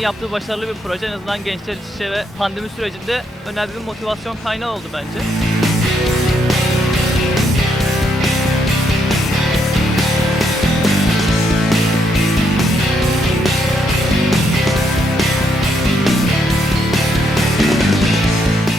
yaptığı başarılı bir proje en azından gençler için şey ve pandemi sürecinde önemli bir motivasyon kaynağı oldu bence.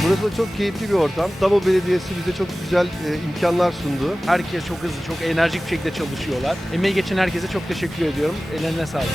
Burası da çok keyifli bir ortam. Tabo Belediyesi bize çok güzel e, imkanlar sundu. Herkes çok hızlı, çok enerjik bir şekilde çalışıyorlar. Emeği geçen herkese çok teşekkür ediyorum. Ellerine sağlık.